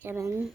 Hemen.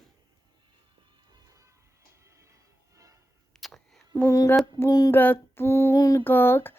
Bungak bungak bungak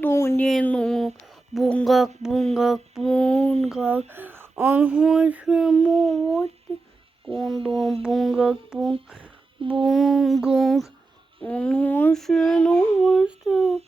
dong ye no bungak bungak bungak an hoşe mo vote kondo bungak bung bungak an hoşe no vote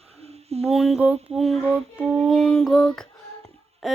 bungak bungak bungak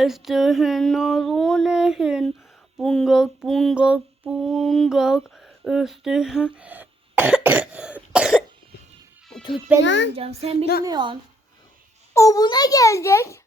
este henna rone hen bungak bungak bungak este hen Tut ben oynayacağım. Sen bilmiyorsun. O buna gelecek.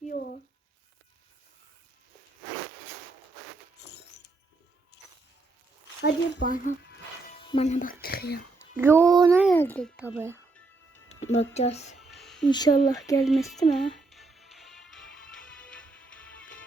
Yok. Hadi bana bana baktırıyor. Yo ona gelecek tabi. Bakacağız. İnşallah gelmez değil mi?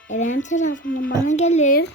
E benim telefonum bana gelir.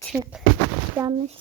Çık. Yanlış.